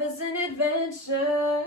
It's an adventure.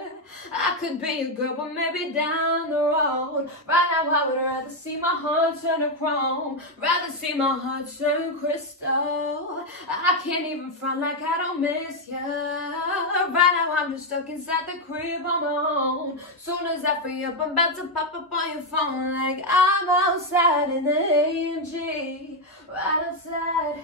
I could be a girl, but maybe down the road. Right now, I would rather see my heart turn to chrome. Rather see my heart turn crystal. I can't even front like I don't miss ya. Right now, I'm just stuck inside the crib on my own. Soon as I free up, I'm about to pop up on your phone like I'm outside in the AMG. Right outside,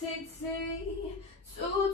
TT.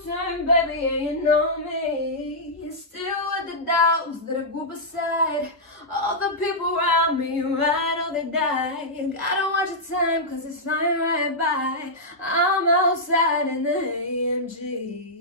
Baby, and you know me. Still with the dogs that I grew beside. All the people around me, right, or they die. Gotta watch the time, cause it's flying right by. I'm outside in the AMG.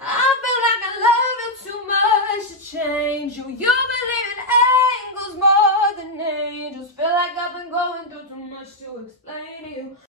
I feel like I love you too much to change you. You believe in angels more than angels. Feel like I've been going through too much to explain to you.